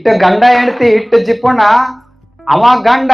ಇಟ್ಟ ಗಂಡ ಹೆಂಡತಿ ಇಟ್ಟ ಜಿಪ್ಪಣ್ಣ ಅವ ಗಂಡ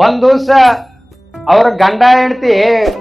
ಒಂದ್ ದಿವ್ಸ ಅವ್ರ ಗಂಡ ಹೆಂಡತಿ,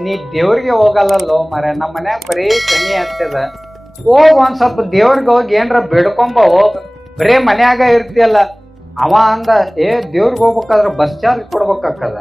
ನೀ ದೇವ್ರಿಗೆ ಹೋಗಲ್ಲಲ್ಲೋ ಮರ ನಮ್ಮ ಮನ್ಯಾಗ ಬರೀ ಶನಿ ಹತ್ತದ ಹೋಗ್ ಒಂದ್ ಸ್ವಲ್ಪ ದೇವ್ರಿಗೆ ಹೋಗಿ, ಏನ್ರ ಬೇಡ್ಕೊಂಬ ಹೋಗ್. ಬರೇ ಮನ್ಯಾಗ ಇರ್ತಿಯಲ್ಲ. ಅವ ಅಂದ, ಏ, ದೇವ್ರಿಗೆ ಹೋಗ್ಬೇಕಾದ್ರ ಬಸ್ ಚಾರ್ಜ್ ಕೊಡ್ಬೇಕಾಗ್ತದ.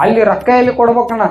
ಅಲ್ಲಿ ರೊಕ್ಕ ಎಲ್ಲಿ ಕೊಡ್ಬೇಕಣ್ಣ?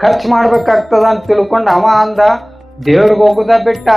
ಖರ್ಚು ಮಾಡ್ಬೇಕಾಗ್ತದ ಅಂತ ತಿಳ್ಕೊಂಡು ಅವ ಅಂದ, ದೇವ್ರಿಗೆ ಹೋಗುದ ಬಿಟ್ಟ,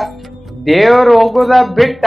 ದೇವ್ರು ಹೋಗುದ ಬಿಟ್ಟ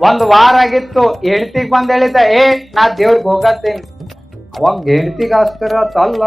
ಒಂದ್ ವಾರ ಆಗಿತ್ತು, ಹೆಂಡತಿಗ್ ಬಂದ್ ಹೇಳಿದ್ದ, ಏ, ನಾ ದೇವ್ರಿಗೆ ಹೋಗತ್ತೇನೆ. ಅವಾಗ ಹೆಂಡತಿಗೆ ಅಸ್ತಿರ ಅಲ್ಲ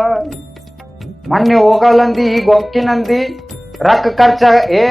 ಮೊನ್ನೆ ಹೋಗಲ್ಲಂದಿ, ಈಗ ಹೊಕ್ಕಿನಂದಿ, ರೊಕ್ಕ ಖರ್ಚ, ಏ,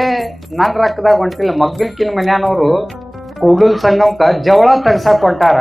ನನ್ ರೊಕ್ಕದಾಗ ಹೊಂಟಿಲ್ಲ. ಮಗ್ಗಲ್ಕಿನ ಮನ್ಯಾನವ್ರು ಕೂಡಲ್ ಸಂಗಮಕ್ಕ ಜವಳ ತೆಗ್ಸಾಕ್ ಹೊಂಟಾರ.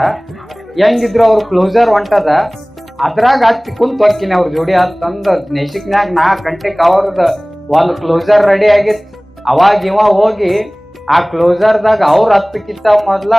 ಹೆಂಗಿದ್ರು ಅವ್ರು ಕ್ಲೋಸರ್ ಹೊಂಟದ. ಅದ್ರಾಗ ಹತ್ತಿ ಕುಂತ್ ಹೊಕ್ಕಿನಿ ಅವ್ರ ಜೋಡಿ. ತಂದು ನೆಶಿಕ್ನ್ಯಾಗ ನಾಲ್ಕು ಗಂಟೆಗೆ ಅವ್ರದ್ದು ಒಂದು ಕ್ಲೋಸರ್ ರೆಡಿ ಆಗಿತ್ತು ಅವಾಗ ಇವ ಹೋಗಿ ಆ ಕ್ಲೋಸರ್ದಾಗ ಅವ್ರ ಹತ್ತಕ್ಕಿಂತ ಮೊದ್ಲ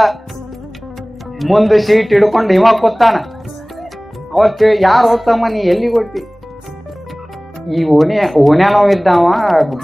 ಮುಂದೆ ಸೀಟ್ ಹಿಡ್ಕೊಂಡು ಇವಾಗ ಕೂತಾನ. ಅವತ್ತು ಯಾರು ಓದ್ತಮ್ಮ ನೀ ಎಲ್ಲಿ ಕೊಟ್ಟಿ ಈ ಓಣಿ ಓಣ್ಯಾನವ್ ಇದ್ದಾವ,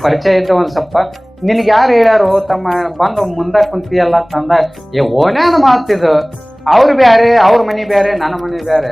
ಪರಿಚಯ ಇದ್ದ ಒಂದ್ ಸ್ವಲ್ಪ, ನಿನಗೆ ಯಾರು ಹೇಳ್ಯಾರು ತಮ್ಮ ಬಂದು ಮುಂದೆ ಕುಂತಿಯಲ್ಲ ತಂದ. ಏ, ಓಣ್ಯಾನ ಮಾತಿದು ಅವ್ರು ಬೇರೆ ಅವ್ರ ಮನಿ ಬೇರೆ ನನ್ನ ಮನಿ ಬ್ಯಾರೆ.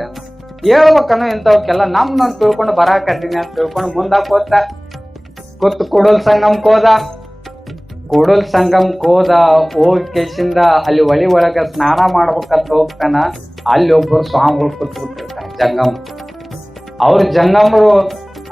ಹೇಳ್ಬೇಕನ್ನೋ ಇಂಥವಕ್ಕೆಲ್ಲ ನಮ್ದು ತಿಳ್ಕೊಂಡು ಬರಾಕತ್ತೀನಿ ಅಂತ ತಿಳ್ಕೊಂಡು ಮುಂದಾಕೋತ ಕೂತ್ ಕೊಡೋಲ್ ಸಂಗಮ್ ಹೋದ ಕೂಡಲ್ ಸಂಗಮ್ ಹೋದ ಹೋಗಿ ಅಲ್ಲಿ ಒಳಿ ಒಳಗೆ ಸ್ನಾನ ಮಾಡ್ಬೇಕಂತ ಹೋಗ್ತಾನ ಅಲ್ಲಿ ಒಬ್ಬರು ಸ್ವಾಮಿಗಳು ಕೂತ್ಬಿಟ್ಟಿರ್ತಾರೆ ಜಂಗಮ್. ಅವ್ರ ಜಂಗಮರು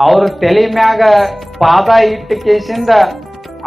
ಅವ್ರ ತಲೆ ಮ್ಯಾಗ ಪಾದ ಇಟ್ಟು ಕೇಸಿಂದ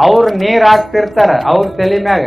ಅವ್ರು ನೀರ್ ಹಾಕ್ತಿರ್ತಾರ ಅವ್ರ ತಲೆ ಮ್ಯಾಗ.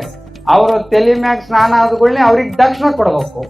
ಅವ್ರ ತಲೆ ಮ್ಯಾಗ ಸ್ನಾನ ಆದ್ಗಳನ್ನೇ ಅವ್ರಿಗೆ ದಕ್ಷಿಣ ಕೊಡ್ಬೇಕು.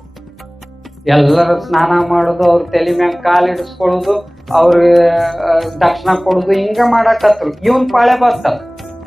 ಎಲ್ಲರೂ ಸ್ನಾನ ಮಾಡೋದು ಅವ್ರ ತಲೆ ಮ್ಯಾಗ ಕಾಲು ಇಡಿಸ್ಕೊಳ್ಳೋದು ಅವ್ರಿಗೆ ಆ, ದಕ್ಷಿಣ ಕೊಡೋದು ಹಿಂಗ ಮಾಡಕತ್ರು. ಇವನ್ ಪಾಳೆ ಬರ್ತಾವ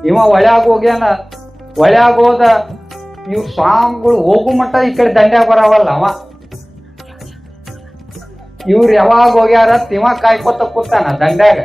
ಇವ ಒಳ್ಯಾಗ ಹೋಗ್ಯಾನ, ಒಳ್ಯಾಗ ಹೋದ, ಇವ್ ಸ್ವಾಮಿಗಳು ಹೋಗು ಮಟ್ಟ ಈ ಕಡೆ ದಂಡ್ಯಾಗ ಬರವಲ್ಲ ಅವ. ಇವ್ರು ಯಾವಾಗ ಹೋಗ್ಯಾರ ತಿವ ಕಾಯ್ಕೋತ ಕೂತಾನ ದಂಡ್ಯಾಗ.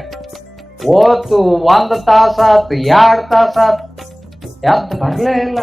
ಓತು ಒಂದ್ ತಾಸ ಆತು ಎರಡ್ ತಾಸ ಆತು ಎದ್ದು ಬರ್ಲೇ ಇಲ್ಲ,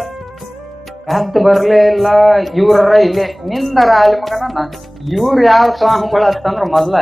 ಎದ್ದು ಬರ್ಲೇ ಇಲ್ಲ. ಇವ್ರರ ಇಲ್ಲೇ ನಿಂದರ ಅಲ್ಲಿ ಮಗನ ಇವ್ರು ಯಾರು ಸ್ವಾಮಿಗಳು ಅಂತಂದ್ರ ಮೊದ್ಲ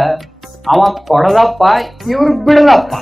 ಅವ ಕೊಡದಪ್ಪ, ಇವ್ರು ಬಿಡದಪ್ಪ.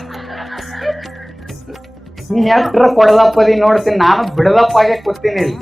ನೀ ಕೊಡದಪ್ಪ ಕೊಡದಪ್ಪದಿ ನೋಡ್ತೀನಿ, ನಾನು ಬಿಡದಪ್ಪಾಗೆ ಕೂತೀನಿ. ಇಲ್ಲಿ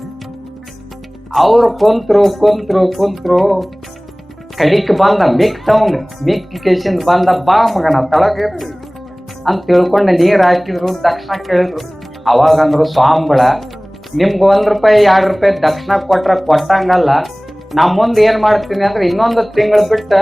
ಅವ್ರು ಕುಂತ್ರು ಕುಂತ್ರು ಕುಂತ್ರು, ಕಡಿಕ್ ಬಂದ, ಮಿಕ್ ತಗೊಂಡ್, ಮಿಕ್ ಕೇಸಿಂದ ಬಂದ, ಬಾ ಮಗನ ತಳಗೆ ಅಂತ ತಿಳ್ಕೊಂಡು ನೀರು ಹಾಕಿದ್ರು, ದಕ್ಷಿಣ ಕೇಳಿದ್ರು. ಅವಾಗ ಅಂದ್ರು ಸ್ವಾಮಿಗಳ, ನಿಮ್ಗೆ ಒಂದ್ ರೂಪಾಯಿ, ಎರಡು ರೂಪಾಯಿ ದಕ್ಷಿಣ ಕೊಟ್ರ ಕೊಟ್ಟಂಗಲ್ಲ. ನಮ್ಮ ಮುಂದೆ ಏನ್ ಮಾಡ್ತೀನಿ ಅಂದ್ರೆ ಇನ್ನೊಂದು ತಿಂಗಳು ಬಿಟ್ಟು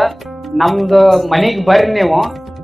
ನಮ್ದು ಮನೆಗೆ ಬರ್ರಿ ನೀವು.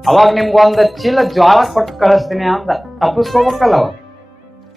ಅವಾಗ ನಿಮ್ಗೆ ಒಂದು ಚೀಲ ಜ್ವಾಲ ಕೊಟ್ಟು ಕಳಿಸ್ತೀನಿ ಅಂತ ತಪ್ಪಿಸ್ಕೋಬೇಕಲ್ಲ ಅವ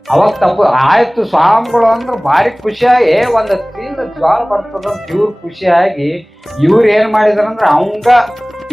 ಅವಾಗ ತಪ್ಪು, ಆಯ್ತು ಸ್ವಾಮಿಗಳು ಅಂದ್ರೆ ಭಾರಿ ಖುಷಿಯಾಗಿ ಒಂದು ಚೀಲ ಜ್ವಾಲ ಬರ್ತದ ಇವ್ರು ಖುಷಿಯಾಗಿ, ಇವ್ರು ಏನ್ ಮಾಡಿದ್ರಂದ್ರ ಅವಂಗ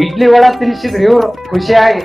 ಇಡ್ಲಿ ಒಳ ತಿನ್ಸಿದ್ರು ಇವ್ರು ಖುಷಿಯಾಗಿ.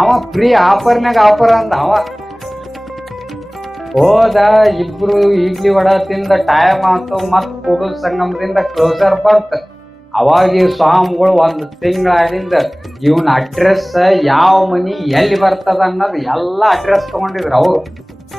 ಅವ ಫ್ರೀ ಆಫರ್ನಾಗ ಆಫರ್ ಅಂದ ಅವ. ಹೋದ ಇಬ್ರು ಇಡ್ಲಿ ವಡ ತಿಂದ ಟೈಮ್ ಆತು ಮತ್ ಕೂಡಲ್ ಸಂಗಮದಿಂದ ಕ್ಲೋಸರ್ ಬಂತ. ಅವಾಗ ಈ ಸ್ವಾಮಿಗಳು ಒಂದು ತಿಂಗಳಾಗಿಂದ ಇವನ್ ಅಡ್ರೆಸ್ ಯಾವ ಮನಿ ಎಲ್ಲಿ ಬರ್ತದ ಅನ್ನೋದು ಎಲ್ಲ ಅಡ್ರೆಸ್ ತಗೊಂಡಿದ್ರು ಅವರು.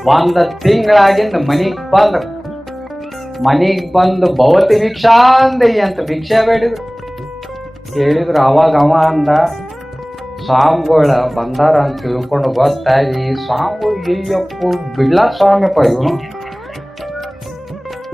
ಒಂದ್ ತಿಂಗಳಾಗಿಂದ ಮನಿಗೆ ಬಂದ್ರು ಮನಿಗೆ ಬಂದು ಭವತಿ ಭಿಕ್ಷಾ ಅಂದ ಅಂತ ಭಿಕ್ಷೆ ಬೇಡಿದ್ರು. ಕೇಳಿದ್ರು ಅವಾಗ ಅವ ಅಂದ, ಸ್ವಾಮಿಗಳ ಬಂದಾರ ಅಂತ ತಿಳ್ಕೊಂಡು ಗೊತ್ತಾಗಿ, ಸ್ವಾಮಿ, ಅಯ್ಯಪ್ಪು ಬಿಡ್ಲಾ ಸ್ವಾಮಿಪ್ಪ ಇವನು.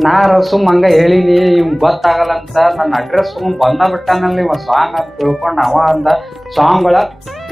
ನಾರ ಸುಮ್ ಹಂಗ ಹೇಳಿನಿ ಇವ್ ಗೊತ್ತಾಗಲ್ಲ ಅಂತ ನನ್ನ ಅಡ್ರೆಸ್ ಸುಮ್ ಬಂದ ಬಿಟ್ಟಾನಲ್ಲಿ ಇವ ಸಾಂಗ್ ಅಂತ ತಿಳ್ಕೊಂಡು ಅವ ಅಂದ ಸ್ವಾಮಿಗಳ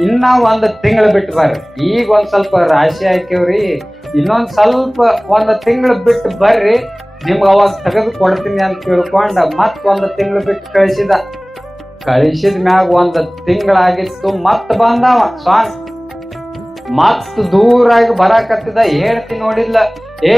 ಇನ್ನ ಒಂದ್ ತಿಂಗಳು ಬಿಟ್ಟು ಬರ್ರಿ. ಈಗ ಒಂದ್ ಸ್ವಲ್ಪ ರಾಶಿ ಹಾಕಿವ್ರಿ ಇನ್ನೊಂದ್ ಸ್ವಲ್ಪ ಒಂದ್ ತಿಂಗಳು ಬಿಟ್ಟು ಬರ್ರಿ. ನಿಮ್ಗೆ ಅವಾಗ ತೆಗೆದು ಕೊಡ್ತೀನಿ ಅಂತ ತಿಳ್ಕೊಂಡ ಮತ್ ಒಂದ್ ತಿಂಗಳು ಬಿಟ್ಟು ಕಳಿಸಿದ. ಕಳಿಸಿದ ಮ್ಯಾಗ ಒಂದ್ ತಿಂಗಳಾಗಿತ್ತು, ಮತ್ ಬಂದವ ಸಾಂಗ್ ಮತ್ ದೂರಾಗಿ ಬರಾಕತ್ತಿದ, ಹೇಳ್ತಿ ನೋಡಿಲ್ಲ. ಏ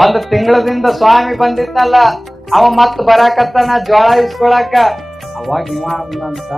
ಒಂದ್ ತಿಂಗಳದಿಂದ ಸ್ವಾಮಿ ಬಂದಿತ್ತಲ್ಲ, ಅವ ಮತ್ ಬರಾಕತ್ತಾನ ಜ್ವಾಳ ಇಸ್ಕೊಳಕ ಅವಾಗ ಇವ ಅಂದಂತ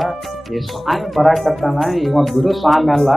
ಈ ಸ್ವಾಮಿ ಬರಾಕತ್ತಾನ, ಇವ ಬಿಡು ಸ್ವಾಮಿ ಅಲ್ಲ,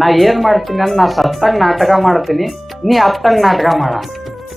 ನಾ ಏನ್ ಮಾಡ್ತೀನಿ ಅಂದ್ರೆ ನಾ ಸತ್ತಂಗ್ ನಾಟಕ ಮಾಡ್ತೀನಿ, ನೀ ಅತ್ತಂಗ್ ನಾಟಕ ಮಾಡ.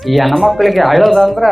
ಈ ಹೆಣ್ಮಕ್ಳಿಗೆ ಅಳೋದಂದ್ರ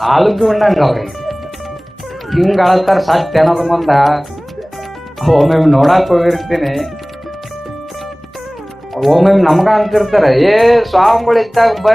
ಹಾಲು ಉಂಡಂಗ ಅವ್ರಿಗೆ ಹಿಂಗ ಅಳತಾರ ಸತ್ಯ ಅನ್ನೋದು ಮುಂದ ಒಮ್ಮೆ ನೋಡಕ್ ಹೋಗಿರ್ತೀನಿ. ಒಮ್ಮೆ ನಮಗ ಅಂತಿರ್ತಾರೆ ಏ, ಸ್ವಾಮಿಗಳು ಇದ್ದಾಗ ಬ,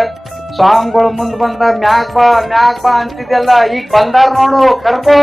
ಸ್ವಾಮಿಗಳು ಮುಂದ್ ಬಂದ ಮ್ಯಾಗ್ ಬಾ ಮ್ಯಾಗ್ ಬಾ ಅಂತಿದ್ಯಲ್ಲ, ಈಗ ಬಂದಾರ ನೋಡು, ಕರ್ಕೋ.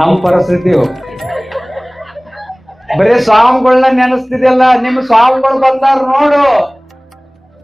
ನಮ್ ಪರಿಸ್ಥಿತಿ. ಬರೀ ಸ್ವಾಮಿಗಳನ್ನ ನೆನೆಸ್ತಿದ್ಯಲ್ಲ ನಿಮ್ ಸ್ವಾಮಿಗಳು ಬಂದಾರ ನೋಡು,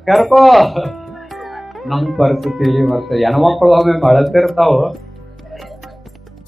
ಕರ್ಕೋ. ನಮ್ ಪರಿಸ್ಥಿತಿ ಮತ್ತೆ, ಹೆಣ್ಮಕ್ಳು ಒಮ್ಮೆ ಅಳತಿರ್ತಾವ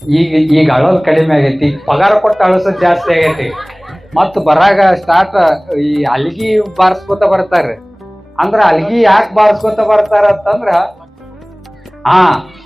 ಈಗ ಈಗ ಅಳೋದು ಕಡಿಮೆ ಆಗೈತಿ, ಪಗಾರ ಕೊಟ್ಟು ಅಳಸೋದು ಜಾಸ್ತಿ ಆಗೈತಿ. ಮತ್ತು ಬರಾಗ ಸ್ಟಾರ್ಟ್ ಈ ಅಲ್ಗಿ ಬಾರಿಸ್ಕೋತ ಬರ್ತಾರೆ ಅಂದ್ರ ಅಲ್ಗಿ ಯಾಕೆ ಬಾರಿಸ್ಕೋತ ಬರ್ತಾರ ಅಂತಂದ್ರ ಹಾ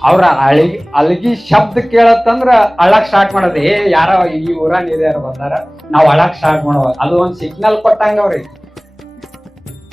ಅವ್ರ ಅಳಿಗಿ ಅಲ್ಗಿ ಶಬ್ದ ಕೇಳತ್ತಂದ್ರ ಅಳಕ್ ಸ್ಟಾರ್ಟ್ ಮಾಡೋದು. ಏ, ಯಾರ ಈ ಊರಾಗ ಹಿರಿಯರು ಬಂದಾರ, ನಾವ್ ಅಳಕ್ ಸ್ಟಾರ್ಟ್ ಮಾಡೋ ಅದು ಒಂದ್ ಸಿಗ್ನಲ್ ಕೊಟ್ಟಂಗ ಅವ್ರಿ.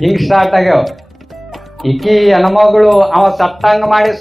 ಹಿಂಗ್ ಸ್ಟಾರ್ಟ್ ಆಗ್ಯಾವ. ಈಕಿ ಹೆಣ್ಮಗಳು ಅವ ಸತ್ತಂಗ ಮಾಡಿ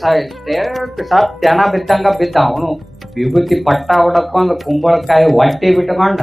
ಸತ್ ಜನ ಬಿದ್ದಂಗ ಬಿದ್ದ. ಅವನು ವಿಭೂತಿ ಪಟ್ಟ ಹೊಡಕೊಂಡ್ ಕುಂಬಳಕಾಯಿ ಹೊಟ್ಟಿ ಬಿಟ್ಕೊಂಡ.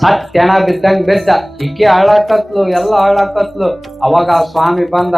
ಸತ್ಯನ ಬಿದ್ದಂಗ ಬಿದ್ದ. ಈಕಿ ಹಾಳಾಕತ್ಲು ಎಲ್ಲ ಹಾಳಾಕತ್ಲು ಅವಾಗ ಆ ಸ್ವಾಮಿ ಬಂದ,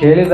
ಕೇಳಿದ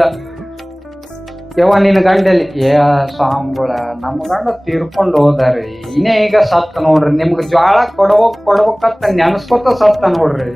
ಯಾವ ನಿನ್ನ ಗಂಡಲ್ಲಿ? ಏ ಸ್ವಾಮಿಗಳ, ನಮ್ಮ ಗಂಡ ತೀರ್ಕೊಂಡು ಹೋದಾರಿ ಇನ್ನೇ ಈಗ ಸತ್ತ ನೋಡ್ರಿ, ನಿಮ್ಗೆ ಜ್ವಾಳ ಕೊಡ್ಬೇಕು ಕೊಡ್ಬೇಕಂತ ನೆನಸ್ಕೊತ ಸತ್ತ ನೋಡ್ರಿ.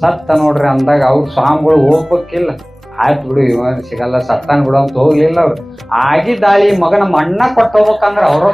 ಸತ್ತ ನೋಡ್ರಿ ಅಂದಾಗ ಅವ್ರ ಸ್ವಾಮಿಗಳು ಹೋಗ್ಬೇಕಿಲ್ಲ. ಆಯ್ತು ಬಿಡು, ಇವ ಸಿಗಲ್ಲ, ಸತ್ತಾನ್ ಬಿಡು ಅಂತ ಹೋಗ್ಲಿಲ್ಲ ಅವ್ರು. ಆಗಿ ದಾಳಿ ಮಗನ ಮಣ್ಣ ಕೊಟ್ಟು ಹೋಗ್ಬೇಕಂದ್ರ ಅವರು.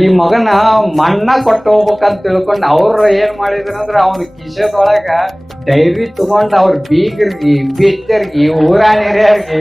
ಈ ಮಗನ ಮಣ್ಣ ಕೊಟ್ಟು ಹೋಗ್ಬೇಕಂತ ತಿಳ್ಕೊಂಡು ಅವ್ರ ಏನ್ ಮಾಡಿದ್ರಂದ್ರ ಅವ್ನ ಕಿಶದೊಳಗ ಡೈರಿ ತಗೊಂಡ್ ಅವ್ರ ಬೀಗರ್ಗಿ, ಬಿತ್ತರ್ಗಿ ಊರಾನ ಹಿರಿಯರ್ಗಿ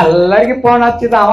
ಎಲ್ಲರಿಗೂ ಫೋನ್ ಹಚ್ಚಿದ ಅವ.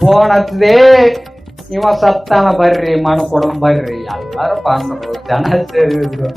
ಫೋನ್ ಹಚ್ಚದೆ ಇವ ಸತ್ತಾನ ಬರ್ರಿ, ಮಣ್ಣು ಕೊಡೋನ್ ಬರ್ರಿ. ಎಲ್ಲಾರು ಬಂದ್ರು ಜನ ಸೇರಿದ್ರು.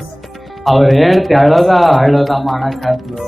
ಅವ್ರ ಹೇಳ್ತಿ, ಅಳದ ಅಳದ ಮಾಡಕತ್ಲು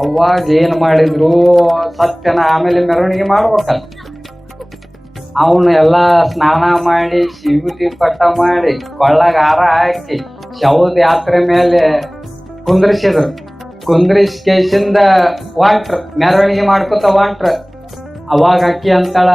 ಅವಾಗ ಏನ್ ಮಾಡಿದ್ರು, ಸತ್ಯನ ಆಮೇಲೆ ಮೆರವಣಿಗೆ ಮಾಡ್ಬೇಕಲ್ಲ. ಅವನು ಎಲ್ಲ ಸ್ನಾನ ಮಾಡಿ ಶಿವತಿ ಪಟ್ಟ ಮಾಡಿ, ಕೊಳ್ಳಾಗ ಹಾರ ಹಾಕಿ, ಶವದ ಯಾತ್ರೆ ಮೇಲೆ ಕುಂದ್ರಿಸಿದ್ರು. ಕುಂದ್ರಿಸ್ ಕೇಸಿಂದ ವಾಂಟ್ರ್ ಮೆರವಣಿಗೆ ಮಾಡ್ಕೊತ ವಾಂಟ್ರ್ ಅವಾಗ ಅಕ್ಕಿ ಅಂತಾಳ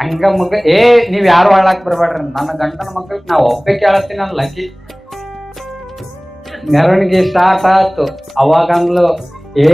ಹಂಗ ಮಗ ಏ, ನೀವ್ ಯಾರು ಹಾಳಾಕ್ ಬರ್ಬೇಡ್ರಿ ನನ್ನ ಗಂಡನ ಮಕ್ಕಳಿಗೆ ನಾ ಒಬ್ಬೆ ಕೇಳತ್ತೀನಿ ನನ್ನ ಲಕ್ಕಿ ಮೆರವಣಿಗೆ ಸ್ಟಾರ್ಟ್ ಆತು ಅವಾಗ ಅಂದ್ಲು ಏ,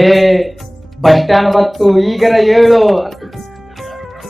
ಬಸ್ ಸ್ಟ್ಯಾಂಡ್ ಬತ್ತು, ಈಗರ ಏಳು.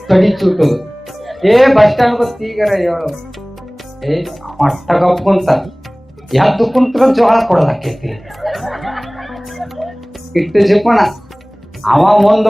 ತಡಿ ಚೂಟು ಏ, ಬಸ್ ಸ್ಟ್ಯಾಂಡ್ ಬತ್ತು, ಈಗರ ಏಳು. ಏ ಮಟ್ಟ ಕುಂತ. ಎದ್ದು ಕುಂತ್ರ ಜೋಳ ಕೊಡೋದಾಕೈತಿ ಇಟ್ಟು ಜಿಪ್ಪಣ. ಅವ ಮುಂದ್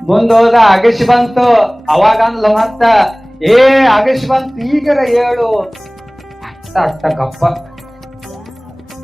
ಹೋದ ಮುಂದ್ ಹೋದ ಅಗಸಿ ಬಂತು. ಅವಾಗ ಅಂದ್ಲ ಮತ್ತ, ಏ ಅಗಸಿ ಬಂತು, ಈಗರ ಹೇಳು. ಅಟ್ಟ ಅಟ್ಟ ಗಪ್ಪ.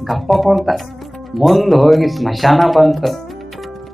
ಗಪ್ಪ ಕುಂತ, ಮುಂದ ಹೋಗಿ ಸ್ಮಶಾನ ಬಂತು.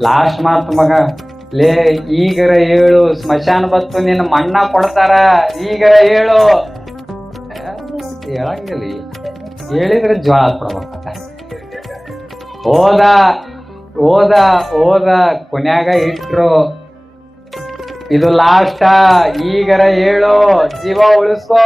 ಲಾಸ್ಟ್ ಮಾತು ಮಗ, ಲೇ, ಈಗರ ಹೇಳು, ಸ್ಮಶಾನ ಬತ್ತು ನಿನ್ನ ಮಣ್ಣ ಕೊಡ್ತಾರ, ಈಗರ ಹೇಳು. ಹೇಳಂಗಿಲ್ಲ. ಹೇಳಿದ್ರೆ ಜ್ವಾಳ ಕೊಡ್ಬೇಕಂತ. ಹೋದ ಹೋದ ಹೋದ, ಕೊನ್ಯಾಗ ಇಟ್ರು. ಇದು ಲಾಸ್ಟ ಈಗರ ಹೇಳು, ಜೀವ ಉಳಿಸ್ಕೋ.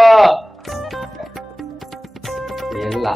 ಇಲ್ಲ.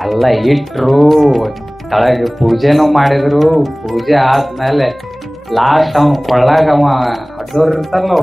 ಅಲ್ಲ, ಇಟ್ರು. ತಳಗ ಪೂಜೆನೂ ಮಾಡಿದ್ರು. ಪೂಜೆ ಆದ್ಮೇಲೆ ಲಾಸ್ಟ್ ಅವ್ನ ಕೊಳ್ಳಾಗ ಅವ ಅಡ್ಡೋರ್ ಇರ್ತಾರಲ್ಲ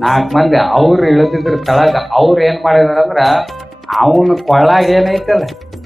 ನಾಲ್ಕು ಮಂದಿ ಅವ್ರು ಇಳಿದಿದ್ರು ತಳಗ ಅವ್ರು ಏನ್ ಮಾಡಿದಾರ ಅಂದ್ರ ಅವನ ಕೊಳ್ಳಾಗ ಏನೈತಲ್ಲ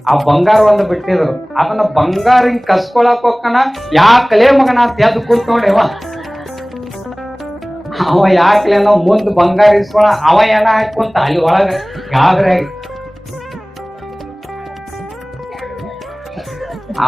ಆ ಬಂಗಾರ ಒಂದು ಬಿಟ್ಟಿದ್ರು. ಅದನ್ನ ಬಂಗಾರ ಹಿಂಗ್ ಕಸ್ಕೊಳಕ್ ಹೋಗ್ಕನ ಯಾಕಲೇ ಮಗನ ಅಂತ ಎದ್ದು ಕೂತ್ ನೋಡಿ ಅವ ಯಾಕೆ ನಾವು ಮುಂದ್ ಬಂಗಾರ ಇಸ್ಕೊಳ, ಅವ ಏನ ಹಾಕೊಂತ ಅಲ್ಲಿ ಒಳಗ ಗಾಬ್ರೆ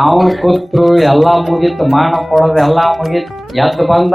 ಅವನ್ ಕೂತ್ರು ಎಲ್ಲಾ ಮುಗೀತು, ಮಾನ ಕೊಡೋದು ಎಲ್ಲಾ ಮುಗೀತು. ಎದ್ದು ಬಂದ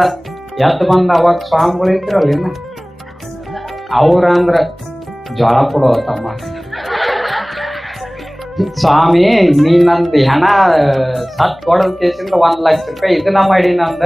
ಎದ್ದು ಬಂದ ಅವಾಗ ಸ್ವಾಮಿಗಳು ಇದ್ರಲ್ಲ ಇನ್ನ. ಅವ್ರ ಅಂದ್ರ ಜ್ವಾಳ ಕೊಡೋ ತಮ್ಮ. ಸ್ವಾಮಿ, ನೀ ನಂದು ಹೆಣ ಸತ್ ಕೊಡದ ಕೇಸಿಂದ ಒಂದ್ ಲಕ್ಷ ರೂಪಾಯಿ ಇದನ್ನ ಮಾಡಿ ನಂದ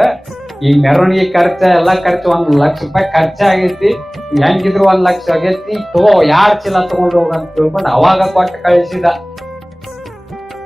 ಈ ಮೆರವಣಿಗೆ ಖರ್ಚ, ಎಲ್ಲಾ ಖರ್ಚು ಒಂದ್ ಲಕ್ಷ ರೂಪಾಯಿ ಖರ್ಚಾಗೈತಿ ಹೆಂಗಿದ್ರು ಒಂದ್ ಲಕ್ಷ ಆಗೈತಿ. ತಗೋ ಯಾರ್ ಚೀಲ ತಗೊಂಡ್ ಹೋಗಂತ ತಿಳ್ಕೊಂಡು ಅವಾಗ ಕೊಟ್ಟು ಕಳಿಸಿದ.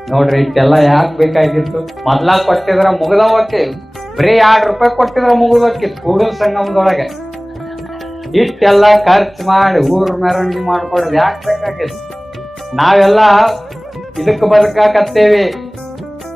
ನೋಡ್ರಿ ಇಷ್ಟೆಲ್ಲ ಯಾಕೆ ಬೇಕಾಗಿತ್ತು? ಮೊದ್ಲ ಕೊಟ್ಟಿದ್ರ ಮುಗ್ದವಕ್ಕೆ ಬರೀ ಎರಡ್ ರೂಪಾಯಿ ಕೊಟ್ಟಿದ್ರ ಮುಗಿದೋಕಿತ್ತು ಕೂಡಲ್ ಸಂಗಮದೊಳಗೆ. ಇಷ್ಟೆಲ್ಲ ಖರ್ಚು ಮಾಡಿ ಊರ್ ಮೆರವಣಿಗೆ ಮಾಡ್ಕೊಡೋದು ಯಾಕೆ ಬೇಕಾಗಿತ್ತು? ನಾವೆಲ್ಲ ಇದಕ್ಕೆ ಬದುಕಾಕತ್ತೇವಿ.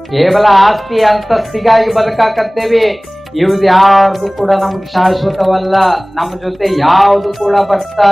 ಕೇವಲ ಆಸ್ತಿ ಅಂತಸ್ತಿಗಾಗಿ ಬದುಕಾಕತ್ತೇವಿ. ಇವ್ದು ಯಾವ್ದು ಕೂಡ ನಮ್ಗೆ ಶಾಶ್ವತವಲ್ಲ ನಮ್ಮ ಜೊತೆ ಯಾವುದು ಕೂಡ ಬರ್ತಾ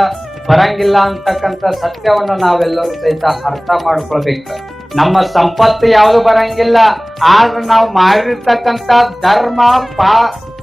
ಬರಂಗಿಲ್ಲ ಅಂತಕ್ಕಂಥ ಸತ್ಯವನ್ನ ನಾವೆಲ್ಲರೂ ಸಹಿತ ಅರ್ಥ ಮಾಡ್ಕೊಳ್ಬೇಕು. ನಮ್ಮ ಸಂಪತ್ತು ಯಾವುದು ಬರಂಗಿಲ್ಲ, ಆದ್ರೆ ನಾವು ಮಾಡಿರ್ತಕ್ಕಂಥ ಧರ್ಮ, ಪಾ,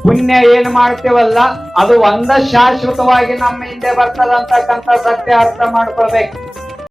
ಪುಣ್ಯ ಏನ್ ಮಾಡ್ತೇವಲ್ಲ, ಅದು ಒಂದ ಶಾಶ್ವತವಾಗಿ ನಮ್ಮ ಹಿಂದೆ ಬರ್ತದ ಅಂತಕ್ಕಂಥ ಸತ್ಯ ಅರ್ಥ ಮಾಡ್ಕೊಳ್ಬೇಕು.